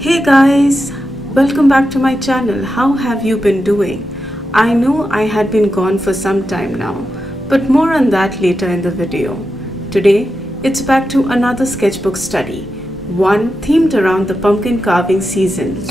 Hey guys, welcome back to my channel. How have you been doing? I know I had been gone for some time now, but more on that later in the video. Today, it's back to another sketchbook study, one themed around the pumpkin carving season.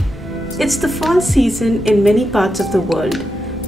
It's the fall season in many parts of the world,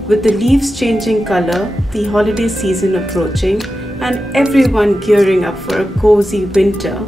with the leaves changing color, the holiday season approaching, and everyone gearing up for a cozy winter.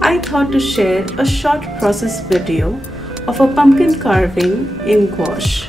I thought to share a short process video of a pumpkin carving in gouache.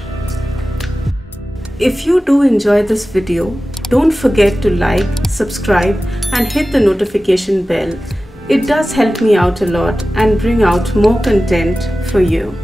If you do enjoy this video, don't forget to like, subscribe and hit the notification bell. It does help me out a lot and bring out more content for you.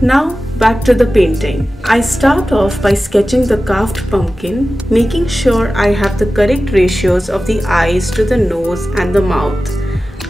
Now back to the painting. I start off by sketching the carved pumpkin, making sure I have the correct ratios of the eyes to the nose and the mouth.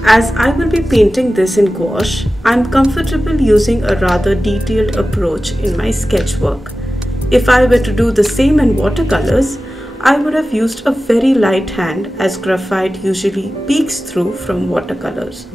As I will be painting this in gouache, I am comfortable using a rather detailed approach in my sketchwork. If I were to do the same in watercolors, I would have used a very light hand as graphite usually peeks through from watercolors.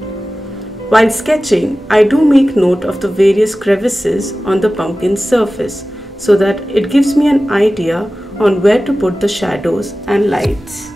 While sketching, I do make note of the various crevices on the pumpkin surface so that it gives me an idea on where to put the shadows and lights.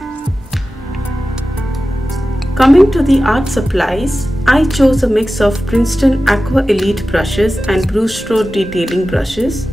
Coming to the art supplies, I chose a mix of Princeton Aqua Elite brushes and Brushtro detailing brushes,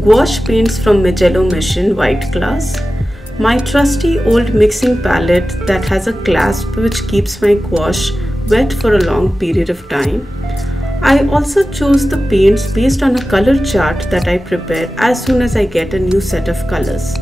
gouache paints from Mijello Mission White Class, my trusty old mixing palette that has a clasp which keeps my gouache wet for a long period of time. I also choose the paints based on a color chart that I prepare as soon as I get a new set of colors.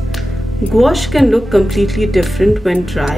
Gouache can look completely different when dry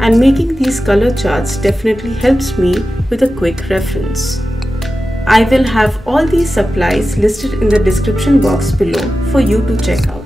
and making these color charts definitely helps me with a quick reference. I will have all these supplies listed in the description box below for you to check out.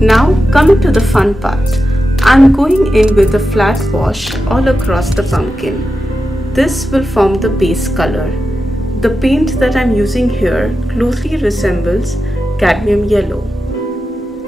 Now coming to the fun part. I'm going in with a flat wash all across the pumpkin. This will form the base color. The paint that I'm using here closely resembles cadmium yellow.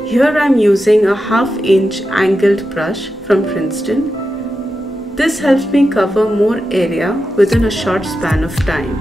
Here I'm using a half inch angled brush from Princeton. This helps me cover more area within a short span of time.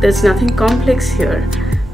There's nothing complex here.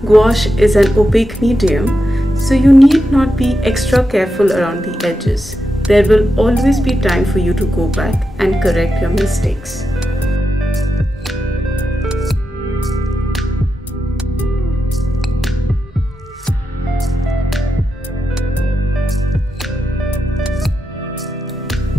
Gouache is an opaque medium, so you need not be extra careful around the edges. There will always be time for you to go back and correct your mistakes.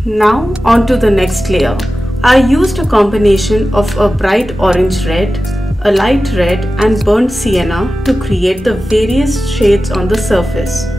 Now on to the next layer. I used a combination of a bright orange red, a light red and burnt sienna to create the various shades on the surface.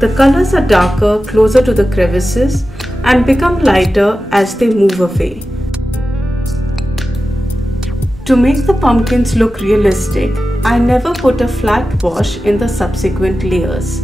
The colors are darker closer to the crevices and become lighter as they move away. To make the pumpkins look realistic, I never put a flat wash in the subsequent layers.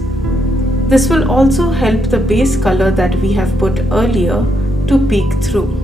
This will also help the base color that we have put earlier to peek through.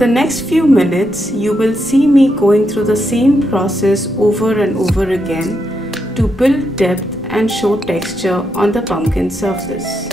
The next few minutes you will see me going through the same process over and over again to build depth and show texture on the pumpkin surface.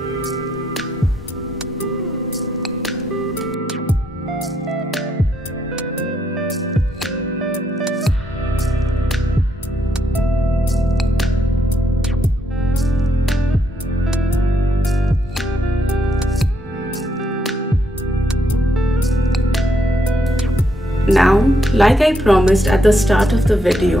Like I promised at the start of the video,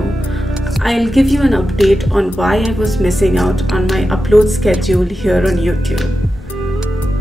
I'll give you an update on why I was missing out on my upload schedule here on YouTube.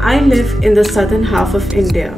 I live in the southern half of India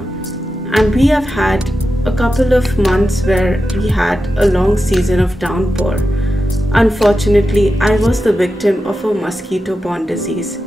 and we have had a couple of months where we had a long season of downpour. Unfortunately, I was the victim of a mosquito borne disease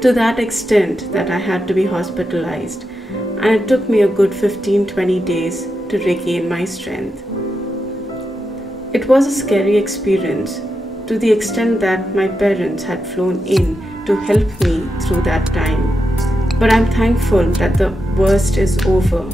to that extent that I had to be hospitalized and it took me a good 15 20 days to regain my strength. It was a scary experience to the extent that my parents had flown in to help me through that time. But I'm thankful that the worst is over.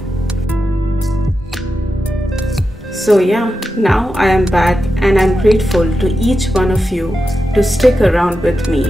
So, yeah, now I am back and I'm grateful to each one of you to stick around with me.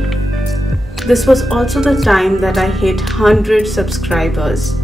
This was also the time that I hit 100 subscribers.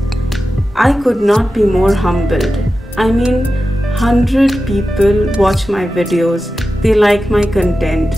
I could not be more humbled. I mean, 100 people watch my videos, they like my content,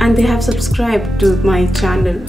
and they have subscribed to my channel.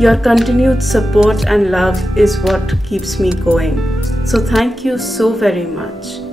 Your continued support and love is what keeps me going. So, thank you so very much.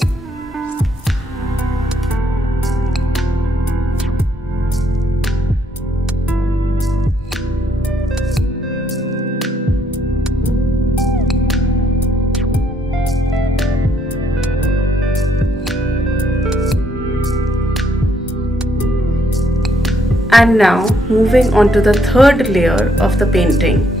And now moving on to the third layer of the painting.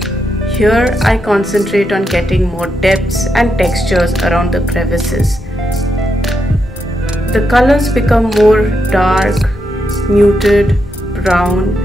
Here I concentrate on getting more depths and textures around the crevices. The colors become more dark, muted, brown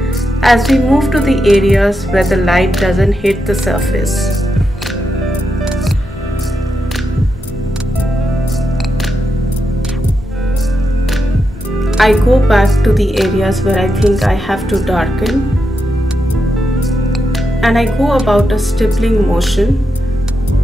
as we move to the areas where the light doesn't hit the surface. I go back to the areas where I think I have to darken and I go about a stippling motion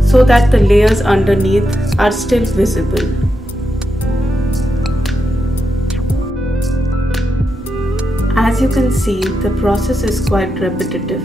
so that the layers underneath are still visible. As you can see, the process is quite repetitive.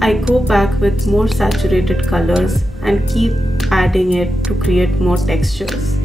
I go back with more saturated colors and keep adding it to create more textures.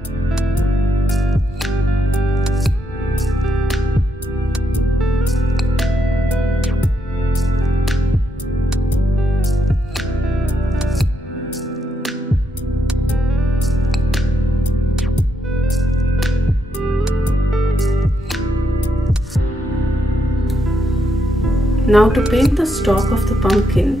Now to paint the stalk of the pumpkin,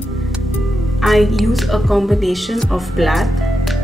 I use a combination of black,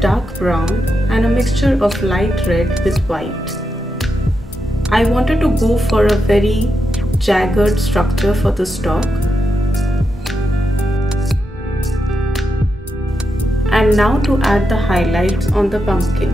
dark brown and a mixture of light red with white. I wanted to go for a very jagged structure for the stalk. And now to add the highlights on the pumpkin.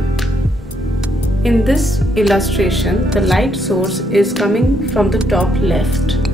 In this illustration, the light source is coming from the top left.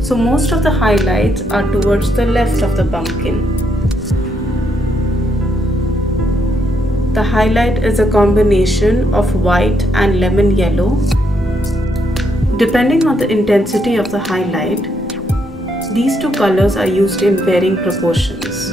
So most of the highlights are towards the left of the pumpkin. The highlight is a combination of white and lemon yellow. Depending on the intensity of the highlight, these two colors are used in varying proportions.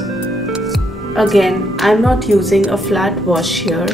Again, I'm not using a flat wash here,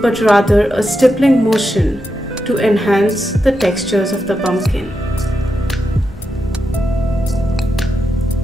but rather a stippling motion to enhance the textures of the pumpkin.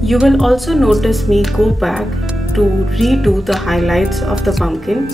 You will also notice me go back to redo the highlights of the pumpkin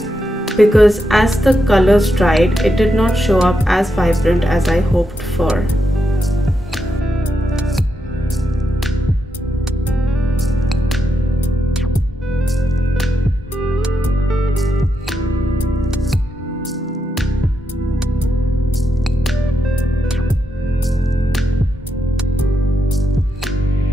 because as the colors dried it did not show up as vibrant as I hoped for.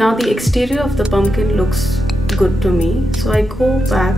Now the exterior of the pumpkin looks good to me. So I go back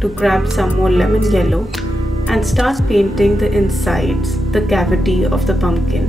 to grab some more lemon yellow and start painting the insides, the cavity of the pumpkin.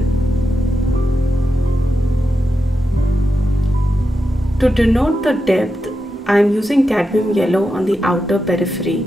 To denote the depth, I am using cadmium yellow on the outer periphery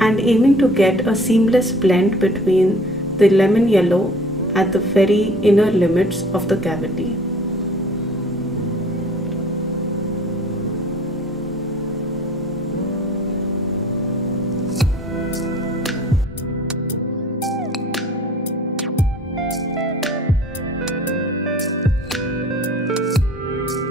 and aiming to get a seamless blend between the lemon yellow at the very inner limits of the cavity.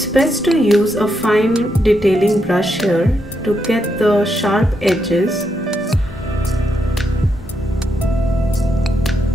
It's best to use a fine detailing brush here to get the sharp edges.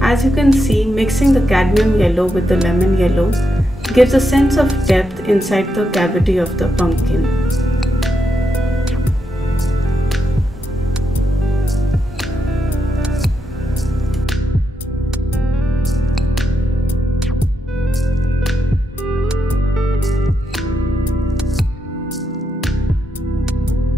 As you can see, mixing the cadmium yellow with the lemon yellow gives a sense of depth inside the cavity of the pumpkin.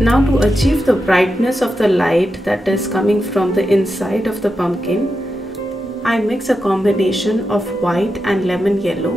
Now to achieve the brightness of the light that is coming from the inside of the pumpkin, I mix a combination of white and lemon yellow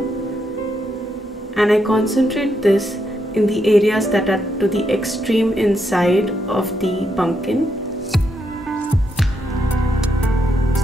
and I concentrate this in the areas that are to the extreme inside of the pumpkin.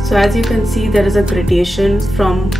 So as you can see there is a gradation from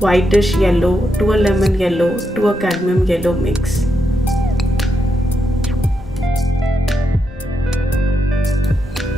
whitish yellow to a lemon yellow to a cadmium yellow mix.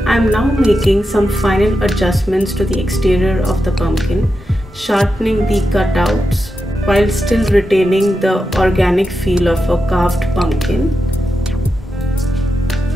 I am now making some final adjustments to the exterior of the pumpkin, sharpening the cutouts while still retaining the organic feel of a carved pumpkin.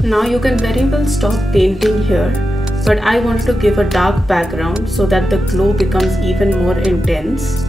Now you can very well stop painting here, but I wanted to give a dark background so that the glow becomes even more intense.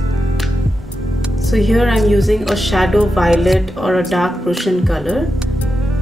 So here I'm using a shadow violet or a dark Prussian color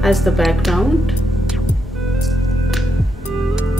as the background.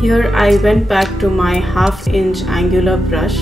Here I went back to my half inch angular brush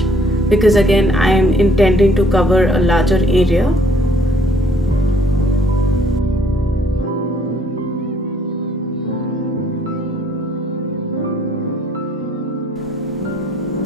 because again I am intending to cover a larger area.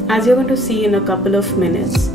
As you're going to see in a couple of minutes,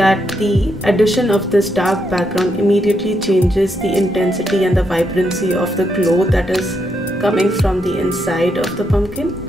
that the addition of this dark background immediately changes the intensity and the vibrancy of the glow that is coming from the inside of the pumpkin.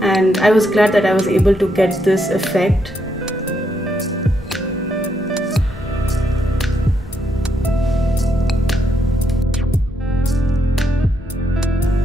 And I was glad that I was able to get this effect.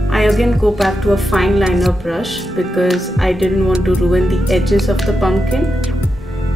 I again go back to a fine liner brush because I didn't want to ruin the edges of the pumpkin.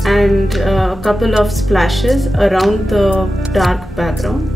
And uh, a couple of splashes around the dark background.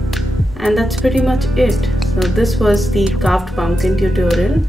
And that's pretty much it. So this was the carved pumpkin tutorial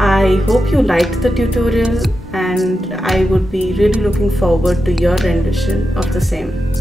I hope you liked the tutorial and I would be really looking forward to your rendition of the same.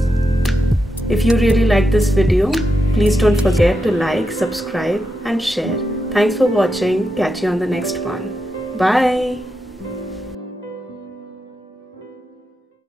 If you really like this video, please don't forget to like, subscribe and share. Thanks for watching. Catch you on the next one. Bye.